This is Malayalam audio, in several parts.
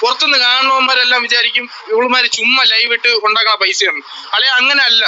പുറത്തുനിന്ന് കാണുന്നവന്മാരെല്ലാം വിചാരിക്കും ഇവളുമാര് ചുമ്മാ ലൈവ് ഇട്ട് ഉണ്ടാക്കുന്ന പൈസയാണ്. അല്ലെ അങ്ങനെ അല്ല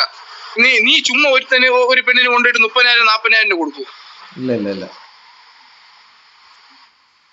നീ നീ ചുമ്മാ ഒരുത്തന് ഒരു പെണ്ണിന് കൊണ്ടുപോയിട്ട് മുപ്പതിനായിരം നാപ്പതിനായിരം കൊടുക്കൂ.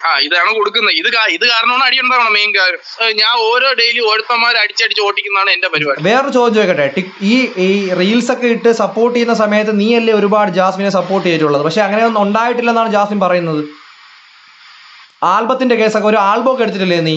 ആ ഇതാണ് കൊടുക്കുന്നത്. ഇത് ഇത് കാരണമാണ് അടി ഉണ്ടാവണം മെയിൻ കാര്യം. ഞാൻ ഓരോ ഡെയിലി ഓരോരുത്തന്മാരെ അടിച്ചടിച്ച് ഓട്ടിക്കുന്നതാണ് എന്റെ പരിപാടി. വേറൊരു ചോദ്യം ചോദിക്കട്ടെ? ഈ ഈ റീൽസ് ഒക്കെ ഇട്ട് സപ്പോർട്ട് ചെയ്യുന്ന സമയത്ത് നീ അല്ലേ ഒരുപാട് ജാസ്മിനെ സപ്പോർട്ട് ചെയ്തിട്ടുള്ളത്? പക്ഷെ അങ്ങനെയൊന്നും ഉണ്ടായിട്ടില്ലെന്നാണ് ജാസ്മിൻ പറയുന്നത്. ആൽബത്തിന്റെ കേസൊക്കെ ഒരു ആൽബം ഒക്കെ എടുത്തിട്ടില്ലേ നീ?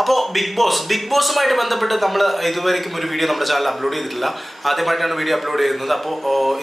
അപ്പോൾ ബിഗ് ബോസ് ബിഗ് ബോസുമായിട്ട് ബന്ധപ്പെട്ട് നമ്മൾ ഇതുവരെയും ഒരു വീഡിയോ നമ്മുടെ ചാനൽ അപ്ലോഡ് ചെയ്തിട്ടില്ല. ആദ്യമായിട്ടാണ് വീഡിയോ അപ്ലോഡ് ചെയ്യുന്നത്. അപ്പോൾ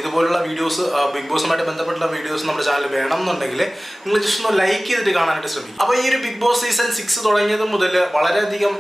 ഇതുപോലുള്ള വീഡിയോസ് ബിഗ് ബോസുമായിട്ട് ബന്ധപ്പെട്ടുള്ള വീഡിയോസ് നമ്മുടെ ചാനൽ വേണം എന്നുണ്ടെങ്കിൽ നിങ്ങൾ ജസ്റ്റ് ഒന്ന് ലൈക്ക് ചെയ്തിട്ട് കാണാനായിട്ട് ശ്രമിക്കും. അപ്പോൾ ഈ ഒരു ബിഗ് ബോസ് സീസൺ സിക്സ് തുടങ്ങിയത് മുതൽ വളരെയധികം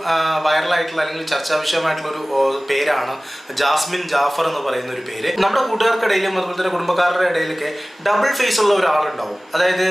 വൈറലായിട്ടുള്ള അല്ലെങ്കിൽ ചർച്ചാ വിഷയമായിട്ടുള്ള ഒരു പേരാണ് ജാസ്മിൻ ജാഫർ എന്ന് പറയുന്ന ഒരു പേര്. നമ്മുടെ കൂട്ടുകാർക്കിടയിലും അതുപോലെ തന്നെ കുടുംബക്കാരുടെ ഇടയിലൊക്കെ ഡബിൾ ഫേസ് ഉള്ള ഒരാളുണ്ടാവും. അതായത്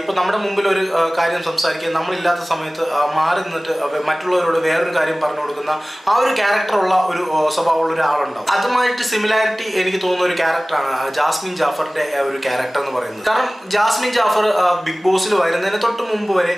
ഇപ്പോൾ നമ്മുടെ മുമ്പിൽ ഒരു കാര്യം സംസാരിക്കുക നമ്മളില്ലാത്ത സമയത്ത് മാറി നിന്നിട്ട് മറ്റുള്ളവരോട് വേറൊരു കാര്യം പറഞ്ഞു കൊടുക്കുന്ന ആ ഒരു ക്യാരക്ടറുള്ള ഒരു സ്വഭാവമുള്ള ഒരാളുണ്ടാവും അതുമായിട്ട് സിമിലാരിറ്റി എനിക്ക് തോന്നുന്ന ഒരു ക്യാരക്ടറാണ് ജാസ്മിൻ ജാഫറിന്റെ ഒരു ക്യാരക്ടർ എന്ന് പറയുന്നത്. കാരണം ജാസ്മിൻ ജാഫർ ബിഗ് ബോസിൽ വരുന്നതിന് തൊട്ട് മുമ്പ് വരെ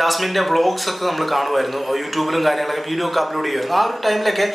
ജാസ്മിന്റെ വ്ളോഗ്സ് ഒക്കെ നമ്മൾ കാണുമായിരുന്നു യൂട്യൂബിലും കാര്യങ്ങളൊക്കെ വീഡിയോ ഒക്കെ അപ്ലോഡ് ചെയ്യുമായിരുന്നു. ആ ഒരു ടൈമിലൊക്കെ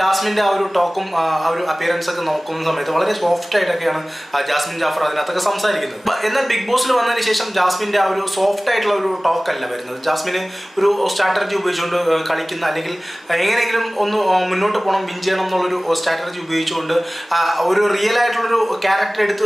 ജാസ്മിന്റെ ആ ഒരു ടോക്കും ആ ഒരു അപ്പിയറൻസ് ഒക്കെ നോക്കുന്ന സമയത്ത് വളരെ സോഫ്റ്റ് ആയിട്ടൊക്കെയാണ് ജാസ്മിൻ ജാഫർ അതിനകത്തൊക്കെ സംസാരിക്കുന്നത്. എന്നാൽ ബിഗ് ബോസിൽ വന്നതിന് ശേഷം ജാസ്മിന്റെ ആ ഒരു സോഫ്റ്റ് ആയിട്ടുള്ള ഒരു ടോക്ക് അല്ല വരുന്നത്. ജാസ്മിന് ഒരു സ്ട്രാറ്റജി ഉപയോഗിച്ചുകൊണ്ട് കളിക്കുന്ന അല്ലെങ്കിൽ എങ്ങനെയെങ്കിലും ഒന്ന് മുന്നോട്ട് പോകണം വിൻ ചെയ്യണം എന്നുള്ളൊരു സ്ട്രാറ്റജി ഉപയോഗിച്ചുകൊണ്ട് ഒരു റിയൽ ആയിട്ടുള്ളൊരു ക്യാരക്ടർ എടുത്ത്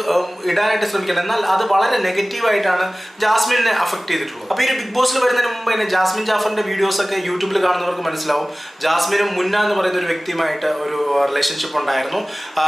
ഇടാനായിട്ട് ശ്രമിക്കണം. എന്നാൽ അത് വളരെ നെഗറ്റീവായിട്ടാണ് ജാസ്മിനെ അഫക്ട് ചെയ്തിട്ടുള്ളത്. അപ്പോൾ ഈ ഒരു ബിഗ് ബോസിൽ വരുന്നതിന് മുമ്പ് തന്നെ ജാസ്മിൻ ജാഫറിന്റെ വീഡിയോസൊക്കെ യൂട്യൂബിൽ കാണുന്നവർക്ക് മനസ്സിലാവും. ജാസ്മിനും മുന്ന എന്ന് പറയുന്ന ഒരു വ്യക്തിയുമായിട്ട് ഒരു റിലേഷൻഷിപ്പ് ഉണ്ടായിരുന്നു.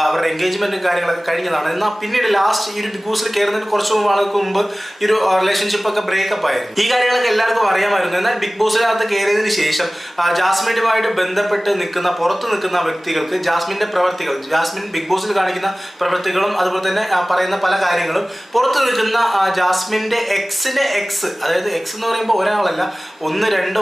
അവരുടെ എൻഗേജ്മെന്റും കാര്യങ്ങളൊക്കെ കഴിഞ്ഞതാണ്. എന്നാൽ പിന്നീട് ലാസ്റ്റ് ഈ ഒരു ബിഗ് ബോസിൽ കയറുന്നതിന് കുറച്ച് നാൾക്ക് മുമ്പ് ഈ ഒരു റിലേഷൻഷിപ്പ് ഒക്കെ ബ്രേക്കപ്പ് ആയിരുന്നു. ഈ കാര്യങ്ങളൊക്കെ എല്ലാവർക്കും അറിയാമായിരുന്നു. എന്നാൽ ബിഗ് ബോസിനകത്ത് കയറിയതിന് ശേഷം ആ, ജാസ്മിനുമായിട്ട് ബന്ധപ്പെട്ട് നിൽക്കുന്ന പുറത്ത് നിൽക്കുന്ന വ്യക്തികൾക്ക് ജാസ്മിന്റെ പ്രവർത്തികൾ ജാസ്മിൻ ബിഗ് ബോസിൽ കാണിക്കുന്ന പ്രവൃത്തികളും അതുപോലെ തന്നെ പറയുന്ന പല കാര്യങ്ങളും പുറത്ത് നിൽക്കുന്ന ജാസ്മിന്റെ എക്സിന്റെ എക്സ് അതായത് എക്സ് എന്ന് പറയുമ്പോൾ ഒരാളല്ല ഒന്ന് രണ്ട്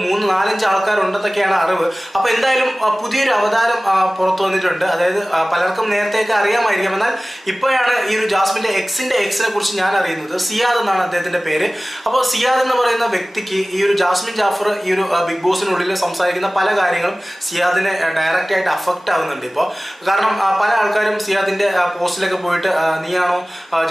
മൂന്ന് നാലഞ്ച് ആൾക്കാരുണ്ടെന്നൊക്കെയാണ് അറിവ്. അപ്പോൾ എന്തായാലും പുതിയൊരു അവതാരം പുറത്തു വന്നിട്ടുണ്ട്. അതായത് പലർക്കും നേരത്തെയൊക്കെ അറിയാമായിരിക്കും. എന്നാൽ ഇപ്പോഴാണ് ഈ ഒരു ജാസ്മിന്റെ എക്സിന്റെ എക്സിനെ കുറിച്ച് ഞാൻ അറിയുന്നത്. സിയാദ് എന്നാണ് അദ്ദേഹത്തിന്റെ പേര്. അപ്പോൾ സിയാദ് എന്ന് പറയുന്ന വ്യക്തിക്ക് ഈ ഒരു ജാസ്മിൻ ജാഫർ ഈ ഒരു ആ, ബിഗ് ബോസിനുള്ളിൽ സംസാരിക്കുന്ന പല കാര്യങ്ങളും സിയാദിനെ ഡയറക്റ്റ് ആയിട്ട് അഫക്റ്റ് ആവുന്നുണ്ട് ഇപ്പോൾ കാരണം പല ആൾക്കാരും സിയാദിന്റെ പോസ്റ്റിലൊക്കെ പോയിട്ട് നീയാണോ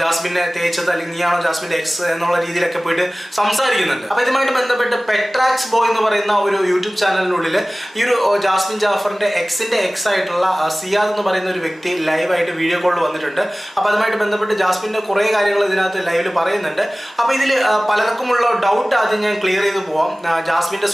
ജാസ്മിനെ തേച്ചത് അല്ലെങ്കിൽ നീയാണോ ജാസ്മിന്റെ എക്സ് എന്നുള്ള രീതിയിലൊക്കെ പോയിട്ട് സംസാരിക്കുന്നുണ്ട്. അപ്പോൾ ഇതുമായിട്ട് ബന്ധപ്പെട്ട് പെട്രാക്സ് ബോയ് എന്ന് പറയുന്ന ഒരു യൂട്യൂബ് ചാനലിനുള്ളിൽ ഈ ഒരു ജാസ്മിൻ ജാഫറിന്റെ എക്സിന്റെ എക്സ് ആയിട്ടുള്ള സിയാദ് എന്ന് പറയുന്ന ഒരു വ്യക്തി ലൈവായിട്ട് വീഡിയോ കോളിൽ വന്നിട്ടുണ്ട്. അപ്പോൾ അതുമായിട്ട് ബന്ധപ്പെട്ട് ജാസ്മിന്റെ കുറേ കാര്യങ്ങൾ ഇതിനകത്ത് ലൈവിൽ പറയുന്നുണ്ട്. അപ്പോൾ ഇതിൽ പലർക്കുമുള്ള ഡൗട്ട് ആദ്യം ഞാൻ ക്ലിയർ ചെയ്ത് പോവാം. ജാസ്മിന്റെ ജാസ്മിന്റെ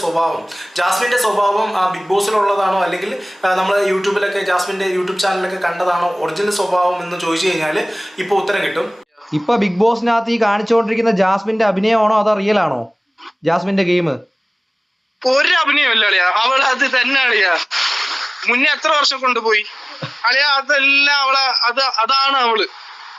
സ്വഭാവം. ജാസ്മിന്റെ സ്വഭാവം ആ, ബിഗ് ബോസിലുള്ളതാണോ? അല്ലെങ്കിൽ നമ്മൾ യൂട്യൂബിലൊക്കെ ജാസ്മിന്റെ യൂട്യൂബ് ചാനലിലൊക്കെ കണ്ടതാണോ? ഒറിജിനൽ സ്വഭാവം എന്ന് ചോദിച്ചു കഴിഞ്ഞാൽ ഇപ്പോൾ ഉത്തരം കിട്ടും. ഇപ്പൊ ബിഗ് ബോസിനകത്ത് ഈ കാണിച്ചുകൊണ്ടിരിക്കുന്ന ജാസ്മിന്റെ അഭിനയമാണോ അതോ റിയൽ ആണോ ജാസ്മിന്റെ ഗെയിം. ഒരു അഭിനയമല്ല അളിയാ. അവൾ അത് തന്നെ അളിയാ. മുന്നേ എത്ര വർഷം കൊണ്ടുപോയി? അളിയ അതെല്ലാം അവളെ അത് അതാണ് അവൾ.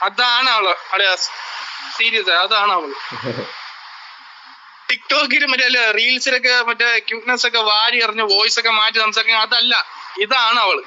അതാണ് അവൾ. അളിയ സീരിയസ് അതാണ് അവൾ. ടിക്ടോക്കിൽ മറ്റേ അല്ല റീൽസിലൊക്കെ മറ്റേ ക്യൂട്ട്നെസ് ഒക്കെ വാരി എറിഞ്ഞ് വോയിസ് ഒക്കെ മാറ്റി സംസാരിക്കുന്ന അതല്ല. ഇതാണ് അവൾ.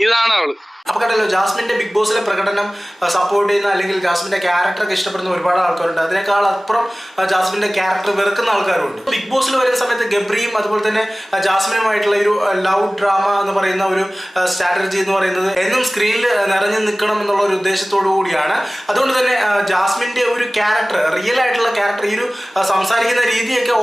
ഇതാണ് അവൾ. അപ്പൊ കണ്ടല്ലോ ജാസ്മിന്റെ ബിഗ് ബോസിലെ പ്രകടനം സപ്പോർട്ട് ചെയ്യുന്ന അല്ലെങ്കിൽ ജാസ്മിന്റെ ക്യാരക്ടർ ഒക്കെ ഇഷ്ടപ്പെടുന്ന ഒരുപാട് ആൾക്കാരുണ്ട്. അതിനേക്കാൾ അപ്പുറം ജാസ്മിന്റെ ക്യാരക്ടർ വെറുക്കുന്ന ആൾക്കാരുണ്ട് ബിഗ് ബോസിൽ വരുന്ന സമയത്ത് ഗബ്രിയും അതുപോലെ തന്നെ ജാസ്മിനുമായിട്ടുള്ള ഒരു ലവ് ഡ്രാമ എന്ന് പറയുന്ന ഒരു സ്ട്രാറ്റജി എന്ന് പറയുന്നത് എന്നും സ്ക്രീനിൽ നിറഞ്ഞു നിൽക്കണം എന്നുള്ള ഒരു ഉദ്ദേശത്തോടു കൂടിയാണ്. അതുകൊണ്ട് തന്നെ ജാസ്മിന്റെ ഒരു ക്യാരക്ടർ റിയൽ ആയിട്ടുള്ള ക്യാരക്ടർ ഈ ഒരു സംസാരിക്കുന്ന രീതിയൊക്കെ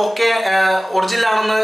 ഓക്കെ ഒറിജിനൽ ആണെന്ന്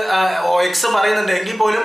എക്സ് പറയുന്നുണ്ട്. എങ്കിൽ പോലും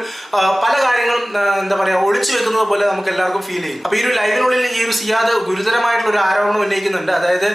പല കാര്യങ്ങളും എന്താ പറയാ ഒളിച്ചു വെക്കുന്നത് പോലെ നമുക്ക് എല്ലാവർക്കും ഫീൽ ചെയ്യും. അപ്പൊ ഈ ഒരു ലൈവിനുള്ളിൽ ഈ ഒരു സിയാദ് ഗുരുതരമായിട്ടുള്ള ഒരു ആരോപണം ഉന്നയിക്കുന്നുണ്ട്. അതായത്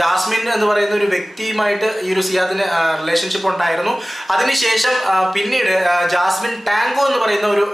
ജാസ്മിൻ എന്ന് പറയുന്ന ഒരു വ്യക്തിയുമായിട്ട് ഈ ഒരു സിയാദിന് റിലേഷൻഷിപ്പ് ഉണ്ടായിരുന്നു. അതിനുശേഷം പിന്നീട് ജാസ്മിൻ ടാങ്കോ എന്ന് പറയുന്ന ഒരു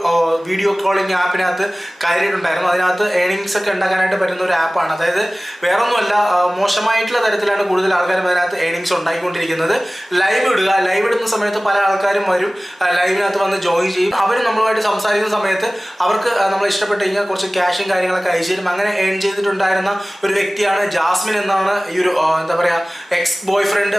വീഡിയോ കോളിംഗ് ആപ്പിനകത്ത് കയറിയിട്ടുണ്ടായിരുന്നു. അതിനകത്ത് ഏണിങ്സ് ഒക്കെ ഉണ്ടാക്കാനായിട്ട് പറ്റുന്ന ഒരു ആപ്പാണ്. അതായത് വേറൊന്നുമല്ല മോശമായിട്ടുള്ള തരത്തിലാണ് കൂടുതൽ ആൾക്കാരും അതിനകത്ത് ഏണിങ്സ് ഉണ്ടായിക്കൊണ്ടിരിക്കുന്നത്. ലൈവ് ഇടുക ലൈവ് ഇടുന്ന സമയത്ത് പല ആൾക്കാരും വരും. ലൈവിനകത്ത് വന്ന് ജോയിൻ ചെയ്യും. അവർ നമ്മളുമായിട്ട് സംസാരിക്കുന്ന സമയത്ത് അവർക്ക് നമ്മൾ ഇഷ്ടപ്പെട്ട് കഴിഞ്ഞാൽ കുറച്ച് ക്യാഷും കാര്യങ്ങളൊക്കെ അയച്ചു തരും. അങ്ങനെ ഏൺ ചെയ്തിട്ടുണ്ടായിരുന്ന ഒരു വ്യക്തിയാണ് ജാസ്മിൻ എന്നാണ് ഈ ഒരു എന്താ പറയാ എക്സ് ബോയ് ഫ്രണ്ട്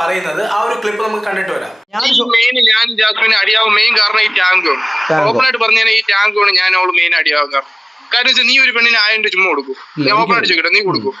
പറയുന്നത്. ആ ഒരു ക്ലിപ്പ് നമുക്ക് കണ്ടിട്ട് വരാം. ഞാൻ മെയിൻ ഞാൻ ജാസ്മിനെ അടിയാവും മെയിൻ കാരണം ഈ ടാങ്കും ടാങ്കോ. ഓപ്പൺ ആയിട്ട് പറഞ്ഞാൽ ഈ ടാങ്കാണ് ഞാൻ അവൾ മെയിൻ അടിയാവും കാരണം. കാരണം വെച്ചാൽ നീ ഒരു പെണ്ണിന് ആയിരം രൂപ ചുമ്മാ കൊടുക്കും. ഞാൻ ഓപ്പൺ ആയിട്ട് ചോദിക്കട്ടെ നീ കൊടുക്കും.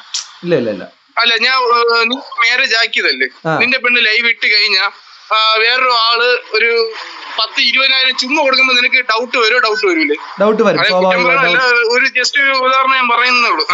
ഇല്ല ഇല്ല ഇല്ല. അല്ല ഞാൻ നീ മാരേജ് ആക്കിയതല്ലേ? നിന്റെ പെണ്ണ് ലൈവ് ഇട്ട് കഴിഞ്ഞാ വേറൊരു ആൾ ഒരു പത്ത് ഇരുപതിനായിരം ചുമ്മാ കൊടുക്കുമ്പോ നിനക്ക് ഡൗട്ട് വരുമോ ഡൗട്ട് വരൂലേ? ഡൗട്ട് വരും. ഒരു ജസ്റ്റ് ഒരു ഉദാഹരണം ഞാൻ പറയുന്നുള്ളൂ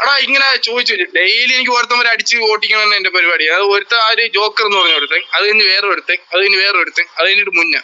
എടാ ഇങ്ങനെ ചോദിച്ചു. ഡെയിലി എനിക്ക് ഒരുത്തവരെ അടിച്ച് ഓട്ടിക്കണം എന്റെ പരിപാടി. അത് ഒരുത്ത ആര് ജോക്കർ എന്ന് പറഞ്ഞ ഒരുത്തൻ അത് കഴിഞ്ഞ് വേറെ ഒരുത്തൻ അത് കഴിഞ്ഞ് വേറെ ഒരുത്തൻ അത് കഴിഞ്ഞിട്ട് മുന്ന.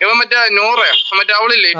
ഇവൻ മറ്റേ നോറയാ മറ്റേ അവളില്ലേ.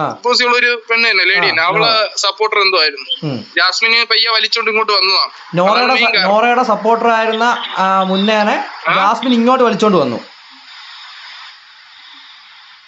ഒരു പെണ്ണ് തന്നെ ലേഡി തന്നെ അവൾ സപ്പോർട്ടർ എന്തോ ആയിരുന്നു. ജാസ്മിന് പയ്യ വലിച്ചോണ്ട് ഇങ്ങോട്ട് വന്നതാ നോറയുടെ. നോറയുടെ സപ്പോർട്ടർ ആയിരുന്ന മുന്നേനെ ജാസ്മിൻ ഇങ്ങോട്ട് വലിച്ചോണ്ട് വന്നു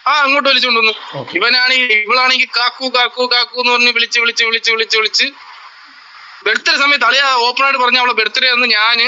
ആ അങ്ങോട്ട് വലിച്ചോണ്ട് വന്നു. ഇവനാണെങ്കിൽ ഇവളാണെങ്കിൽ കാക്കു കാക്കു കാക്കു എന്ന് പറഞ്ഞ് വിളിച്ച് വിളിച്ച് വിളിച്ച് വിളിച്ച് വിളിച്ച് ബർത്ത്ഡേ സമയത്ത് അളിയ ഓപ്പൺ ആയിട്ട് പറഞ്ഞ അവളെ ബർത്ത്ഡേ അന്ന് ഞാൻ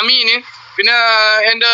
അമീന് പിന്നെ എന്റെ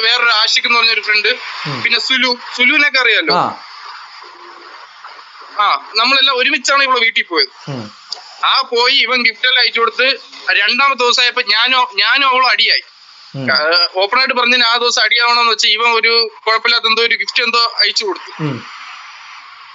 വേറൊരു ആഷിഖ് എന്ന് പറഞ്ഞൊരു ഫ്രണ്ട് പിന്നെ സുലു. സുലുവിനൊക്കെ അറിയാലോ? ആ. നമ്മളെല്ലാം ഒരുമിച്ചാണ് ഇവിടെ വീട്ടിൽ പോയത്. ആ പോയി ഇവൻ ഗിഫ്റ്റ് എല്ലാം അയച്ചു കൊടുത്ത് രണ്ടാമത്തെ ദിവസമായപ്പോ ഞാനോ ഞാനും അവളും അടിയായി. ഓപ്പൺ ആയിട്ട് പറഞ്ഞതിന് ആ ദിവസം അടിയാവണമെന്ന് വെച്ചാൽ ഇവൻ ഒരു കുഴപ്പമില്ലാത്ത എന്തോ ഒരു ഗിഫ്റ്റ് എന്തോ അയച്ചു കൊടുത്തു.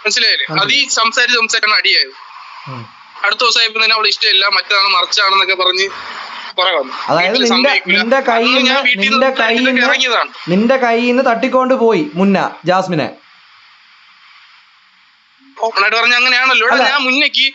മനസ്സിലായില്ലേ? അത് ഈ സംസാരിച്ച് സംസാരിച്ചാണ് അടിയായത്. അടുത്ത ദിവസമായപ്പോ തന്നെ അവൾ ഇഷ്ടമില്ല മറ്റാണ് മറിച്ചാണെന്നൊക്കെ പറഞ്ഞ് അതായത് നിന്റെ. നിന്റെ കയ്യിൽ നിന്റെ കയ്യിൽ നിന്റെ കയ്യിൽ നിന്ന് തട്ടിക്കൊണ്ട് പോയി മുന്ന ജാസ്മിനെ. ഓപ്പൺ ആയിട്ട് പറഞ്ഞ അങ്ങനെയാണല്ലോ. ഞാൻ മുന്നേക്ക്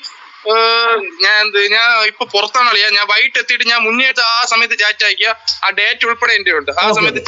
ഞാൻ എന്ത് ഞാൻ ഇപ്പൊ പുറത്താണ് അളിയാ. ഞാൻ വൈകിട്ട് എത്തിയിട്ട് ഞാൻ മുന്നേ ആ സമയത്ത് ചാറ്റ് അയക്കുക. ആ ഡേറ്റ് ഉൾപ്പെടെ എന്റെ ഉണ്ട്. ആ സമയത്ത്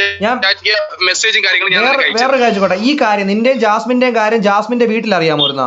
മെസ്സേജും കാര്യങ്ങളും ഞാൻ വേറൊരു കാര്യം ഈ കാര്യം നിന്റെയും ജാസ്മിന്റെയും കാര്യം ജാസ്മിന്റെ വീട്ടിൽ അറിയാമോരുന്ന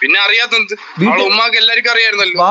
പിന്നെ അറിയാത്തത് അവളെ ഉമ്മാക്ക് എല്ലാവർക്കും അറിയായിരുന്നല്ലോ. ആ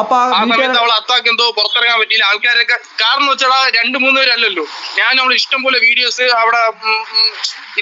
സമയത്ത് അവൾ അത്താക്ക് എന്തോ പുറത്തിറങ്ങാൻ പറ്റിയില്ല. ആൾക്കാരൊക്കെ കാരണം വെച്ചാൽ രണ്ടു മൂന്ന് പേരല്ലല്ലോ. ഞാൻ അവൾ ഇഷ്ടം പോലെ വീഡിയോസ് അവിടെ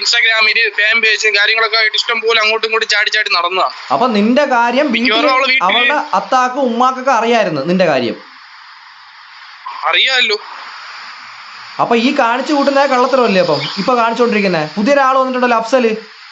ഇൻസ്റ്റാഗ്രാമിൽ ഇൻസ്റ്റാഗ്രാമിൽ ഫാൻ പേജ് കാര്യങ്ങളൊക്കെ ആയിട്ട് ഇഷ്ടം പോലെ അങ്ങോട്ടും ഇങ്ങോട്ടും ചാടി ചാടി നടന്നതാണ് അപ്പൊ നിന്റെ കാര്യം അവൾ അവളുടെ അത്താക്ക് ഉമ്മാക്കൊക്കെ അറിയായിരുന്നു നിന്റെ കാര്യം. അറിയാമല്ലോ. അപ്പൊ ഈ കാണിച്ചു കൂട്ടുന്ന കള്ളത്തരമല്ലേ അപ്പം? ഇപ്പൊ കാണിച്ചുകൊണ്ടിരിക്കുന്നേ പുതിയൊരാൾ വന്നിട്ടുണ്ടല്ലോ അഫ്സൽ.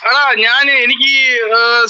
എടാ ഞാൻ എനിക്ക്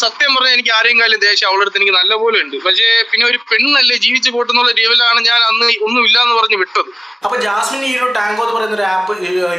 സത്യം പറഞ്ഞാൽ എനിക്ക് ആരെയും കാലം ദേഷ്യം അവളുടെ അടുത്ത് എനിക്ക് നല്ല പോലെ ഉണ്ട്. പക്ഷേ പിന്നെ ഒരു പെണ്ണല്ലേ ജീവിച്ചു പോട്ടെന്നുള്ള രീതിയിലാണ് ഞാൻ അന്ന് ഒന്നുമില്ല എന്ന് പറഞ്ഞ് വിട്ടത്. അപ്പൊ ജാസ്മിൻ ഈ ഒരു ടാങ്കോ എന്ന് പറയുന്ന ഒരു ആപ്പ്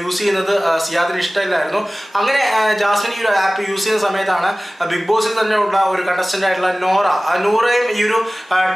യൂസ് ചെയ്യുന്നത് സിയാദിന് ഇഷ്ടമില്ലായിരുന്നു. അങ്ങനെ ജാസ്മിൻ ഈ ഒരു ആപ്പ് യൂസ് ചെയ്യുന്ന സമയത്താണ് ബിഗ് ബോസിൽ തന്നെ ഉള്ള ഒരു കണ്ടസ്റ്റന്റ് ആയിട്ടുള്ള നോറ ആ നോറയും ഈ ഒരു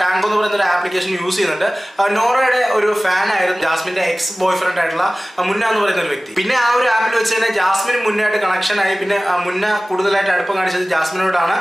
ടാങ്കോ എന്ന് പറയുന്ന ഒരു ആപ്ലിക്കേഷൻ യൂസ് ചെയ്യുന്നുണ്ട്. നോറയുടെ ഒരു ഫാൻ ആയിരുന്നു ജാസ്മിന്റെ എക്സ് ബോയ് ഫ്രണ്ട് ആയിട്ടുള്ള മുന്ന എന്ന് പറയുന്ന ഒരു വ്യക്തി. പിന്നെ ആ ഒരു ആപ്പിൽ വെച്ച് തന്നെ ജാസ്മിന് മുന്നായിട്ട് കണക്ഷൻ ആയി. പിന്നെ ആ, മുന്ന കൂടുതലായിട്ട് അടുപ്പം കാണിച്ചത് ജാസ്മിനോടാണ്.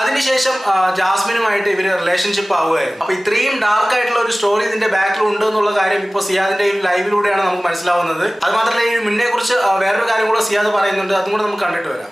അതിനുശേഷം ജാസ്മിനുമായിട്ട് ഇവർ റിലേഷൻഷിപ്പ് ആവുകയായിരുന്നു. അപ്പൊ ഇത്രയും ഡാർക്ക് ആയിട്ടുള്ള ഒരു സ്റ്റോറി ഇതിന്റെ ബാക്കിൽ ഉണ്ട് എന്നുള്ള കാര്യം ഇപ്പോൾ സിയാദിന്റെ ഈ ലൈവിലൂടെയാണ് നമുക്ക് മനസ്സിലാവുന്നത്. അത് മാത്രമല്ല ഈ മുന്നേ കുറിച്ച് വേറൊരു കാര്യം കൂടെ സിയാദ് പറയുന്നുണ്ട്. അതും കൂടെ നമുക്ക് കണ്ടിട്ട് വരാം.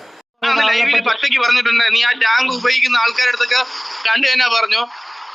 ലൈവിൽ പറഞ്ഞിട്ടുണ്ട്. നീ ആ ടാങ്ക് ഉപയോഗിക്കുന്ന ആൾക്കാരുടെ അടുത്തൊക്കെ കണ്ടു തന്നെ പറഞ്ഞു.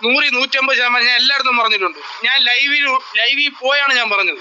നൂറി നൂറ്റമ്പത് ശതമാനം ഞാൻ എല്ലായിടത്തും പറഞ്ഞിട്ടുണ്ട്. ഞാൻ ലൈവിൽ ലൈവിൽ പോയാണ് ഞാൻ പറഞ്ഞത്.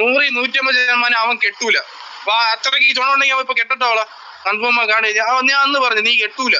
നൂറി നൂറ്റമ്പത് ശതമാനം അവൻ കെട്ടൂല. അത്രയ്ക്ക് ചുണുണ്ടെങ്കിൽ അവൻ ഇപ്പൊ കെട്ടട്ടോ അവളെ. കൺഫേം കാണുക അവൻ ഞാൻ അന്ന് പറഞ്ഞു നീ കെട്ടൂല.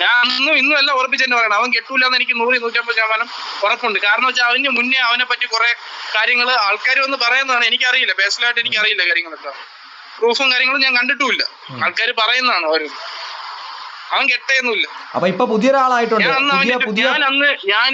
ഞാൻ അന്നും ഇന്നും എല്ലാം ഉറപ്പിച്ച് തന്നെ പറയണം. അവൻ കെട്ടൂല എന്ന് എനിക്ക് നൂറി നൂറ്റമ്പത് ശതമാനം ഉറപ്പുണ്ട്. കാരണം വെച്ചാൽ അവന് മുന്നേ അവനെ പറ്റി കുറെ കാര്യങ്ങൾ ആൾക്കാർ വന്ന് പറയുന്നതാണ് എനിക്കറിയില്ല. പേഴ്സണലായിട്ട് എനിക്കറിയില്ല കാര്യങ്ങളൊക്കെ. പ്രൂഫും കാര്യങ്ങളും ഞാൻ കണ്ടിട്ടുമില്ല. ആൾക്കാർ പറയുന്നതാണ് അവർ അവൻ കെട്ടയൊന്നുമില്ല. അപ്പൊ ഇപ്പൊ പുതിയൊരാളായിട്ടുണ്ട്. പുതിയ പുതിയ ഞാൻ അന്ന് ഞാൻ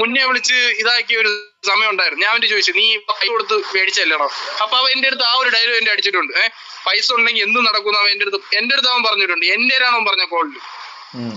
മുന്നേ വിളിച്ച് ഇതാക്കിയ ഒരു സമയം ഉണ്ടായിരുന്നു. ഞാൻ അവന്റെ ചോദിച്ചു നീ പൈസ കൊടുത്ത് മേടിച്ചല്ലേടോ? അപ്പൊ അവൻ എന്റെ അടുത്ത് ആ ഒരു ഡയലോഗ് എന്റെ അടിച്ചിട്ടുണ്ട്. ഏഹ് പൈസ ഉണ്ടെങ്കിൽ എന്ത് നടക്കും അവൻ എന്റെ അടുത്ത് എന്റെ അടുത്ത് അവൻ പറഞ്ഞിട്ടുണ്ട്. എന്റെ അവൻ പറഞ്ഞ കോളിൽ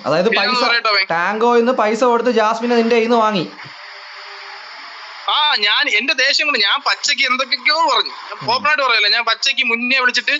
അതായത് പൈസ ഒന്ന് പറയട്ടെ ടാങ്കോ ഇന്ന് പൈസ കൊടുത്ത് ജാസ്മിനെ നിന്റെ കയ്യിൽ നിന്ന് വാങ്ങി. ആ ഞാൻ എന്റെ ദേഷ്യം കൊണ്ട് ഞാൻ പച്ചയ്ക്ക് എന്തൊക്കെയോ പറഞ്ഞു. ഓപ്പണായിട്ട് പറയല്ല ഞാൻ പച്ചയ്ക്ക് മുന്നേ വിളിച്ചിട്ട്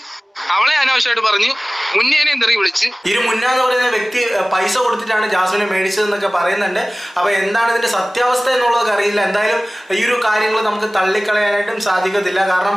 അവളെ അനാവശ്യമായിട്ട് പറഞ്ഞു. മുന്നേനെ തെറി വിളിച്ച്. ഇരു മുന്ന എന്ന് പറയുന്ന വ്യക്തി പൈസ കൊടുത്തിട്ടാണ് ജാസ്മിനെ മേടിച്ചതെന്നൊക്കെ പറയുന്നുണ്ട്. അപ്പൊ എന്താണ് ഇതിന്റെ സത്യാവസ്ഥ എന്നുള്ളത് അറിയില്ല. എന്തായാലും ഈ ഒരു കാര്യങ്ങൾ നമുക്ക് തള്ളിക്കളയാനായിട്ടും സാധിക്കത്തില്ല. കാരണം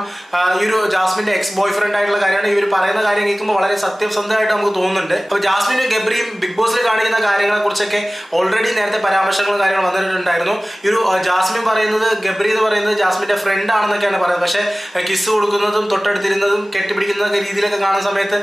ഈ ഒരു ജാസ്മിന്റെ എക്സ് ബോയ് ഫ്രണ്ട് ആയിട്ടുള്ള കാര്യമാണ് ഇവർ പറയുന്ന കാര്യം കേൾക്കുമ്പോൾ വളരെ സത്യസന്ധമായിട്ട് നമുക്ക് തോന്നുന്നുണ്ട്. അപ്പൊ ജാസ്മിനും ഗബ്രിയും ബിഗ് ബോസിൽ കാണിക്കുന്ന കാര്യങ്ങളെ കുറിച്ചൊക്കെ ഓൾറെഡി നേരത്തെ പരാമർശങ്ങളും കാര്യങ്ങളും വന്നിട്ടുണ്ടായിരുന്നു. ഈ ഒരു ജാസ്മിൻ പറയുന്നത് ഗബ്രി എന്ന് പറയുന്നത് ജാസ്മിന്റെ ഫ്രണ്ട് ആണെന്നൊക്കെയാണ് പറയുന്നത്. പക്ഷേ കിസ് കൊടുക്കുന്നതും തൊട്ടടുത്തിരുന്നതും കെട്ടിപ്പിടിക്കുന്ന രീതിയിലൊക്കെ കാണുന്ന സമയത്ത്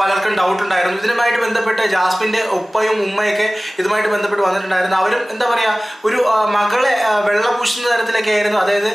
പലർക്കും ഡൗട്ട് ഉണ്ടായിരുന്നു. ഇതിനുമായിട്ട് ബന്ധപ്പെട്ട് ജാസ്മിന്റെ ഉപ്പയും ഉമ്മയൊക്കെ ഇതുമായിട്ട് ബന്ധപ്പെട്ട് വന്നിട്ടുണ്ടായിരുന്നു. അവരും എന്താ പറയാ ഒരു മകളെ വെള്ളപൂശുന്ന വെള്ള പൂശുന്ന തരത്തിലൊക്കെ ആയിരുന്നു അതായത്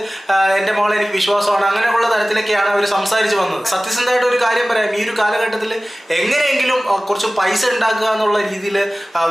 എന്റെ മകളെ എനിക്ക് വിശ്വാസമാണ്. അങ്ങനെയുള്ള തരത്തിലൊക്കെയാണ് അവർ സംസാരിച്ച് വന്നത്. സത്യസന്ധമായിട്ട് ഒരു കാര്യം പറയാം. ഈ ഒരു കാലഘട്ടത്തിൽ എങ്ങനെയെങ്കിലും കുറച്ച് പൈസ ഉണ്ടാക്കുക എന്നുള്ള രീതിയിൽ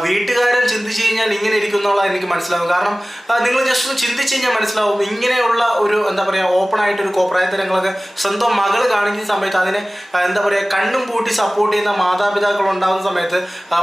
വീട്ടുകാരൻ ചിന്തിച്ചു കഴിഞ്ഞാൽ ഇങ്ങനെ ഇരിക്കുന്നുള്ള എനിക്ക് മനസ്സിലാവും കാരണം നിങ്ങൾ ജസ്റ്റ് ഒന്ന് ചിന്തിച്ചു കഴിഞ്ഞാൽ മനസ്സിലാവും മനസ്സിലാവും. ഇങ്ങനെയുള്ള ഒരു എന്താ പറയുക ഓപ്പൺ ആയിട്ട് ഒരു കോപ്രായത്തരങ്ങളൊക്കെ സ്വന്തം മകൾ കാണിക്കുന്ന സമയത്ത് അതിനെ എന്താ പറയുക കണ്ണും പൂട്ടി സപ്പോർട്ട് ചെയ്യുന്ന മാതാപിതാക്കൾ ഉണ്ടാകുന്ന സമയത്ത്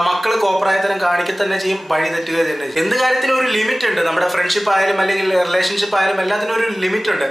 മക്കൾ കോപ്രായത്തരം കാണിക്കുക തന്നെ ചെയ്യും വഴി തെറ്റുക തന്നെ ചെയ്യും. എന്ത് കാര്യത്തിനും ഒരു ലിമിറ്റ് ഉണ്ട്. നമ്മുടെ ഫ്രണ്ട്ഷിപ്പ് ആയാലും അല്ലെങ്കിൽ റിലേഷൻഷിപ്പ് ആയാലും എല്ലാത്തിനും ഒരു ലിമിറ്റ് ഉണ്ട്.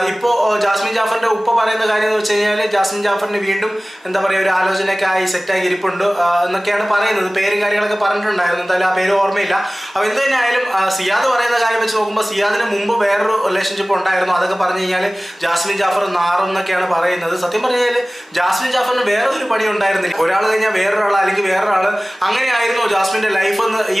ഇപ്പോൾ ഇപ്പോ ജാസ്മിൻ ജാഫറിന്റെ ഉപ്പ പറയുന്ന കാര്യം എന്ന് വെച്ച് കഴിഞ്ഞാൽ ജാസ്മിൻ ജാഫറിന് വീണ്ടും എന്താ പറയുക ഒരു ആലോചനയൊക്കെ ആയി സെറ്റായി ഇരിപ്പുണ്ട്. എന്നൊക്കെയാണ് പറയുന്നത്. പേരും കാര്യങ്ങളൊക്കെ പറഞ്ഞിട്ടുണ്ടായിരുന്നു. എന്തായാലും ആ പേര് ഓർമ്മയില്ല. അപ്പോൾ എന്ത് തന്നെ ആയാലും സിയാദ് പറയുന്ന കാര്യം വെച്ച് നോക്കുമ്പോൾ സിയാദിന് മുമ്പ് വേറൊരു റിലേഷൻഷിപ്പ് ഉണ്ടായിരുന്നു. അതൊക്കെ പറഞ്ഞു കഴിഞ്ഞാൽ ജാസ്മിൻ ജാഫർ നാറും എന്നൊക്കെയാണ് പറയുന്നത്. സത്യം പറഞ്ഞു കഴിഞ്ഞാൽ ജാസ്മിൻ ജാഫറിന് വേറെ ഒരു പണി ഉണ്ടായിരുന്നില്ല. ഒരാൾ കഴിഞ്ഞാൽ വേറൊരാൾ അല്ലെങ്കിൽ വേറൊരാൾ അങ്ങനെയായിരുന്നു ജാസ്മിന്റെ ലൈഫ് എന്ന് ഈ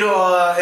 ഒരു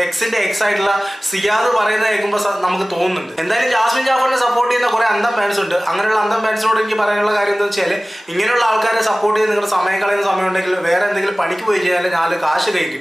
എക്സിന്റെ എക്സ് ആയിട്ടുള്ള സിയാദ് പറയുന്നത് കേൾക്കുമ്പോൾ നമുക്ക് തോന്നുന്നുണ്ട്. എന്തായാലും ജാസ്മിൻ ജാഫറിനെ സപ്പോർട്ട് ചെയ്യുന്ന കുറേ അന്തം ഫാൻസ് ഉണ്ട്. അങ്ങനെയുള്ള അന്തം ഫാൻസിനോട് എനിക്ക് പറയാനുള്ള കാര്യം എന്താ വെച്ചാൽ ഇങ്ങനെയുള്ള ആൾക്കാരെ സപ്പോർട്ട് ചെയ്ത് നിങ്ങളുടെ സമയം കളയുന്ന സമയം ഉണ്ടെങ്കിൽ വേറെ എന്തെങ്കിലും പണിക്ക് പോയി കഴിഞ്ഞാൽ നാല് കാശ് കൈ കിട്ടും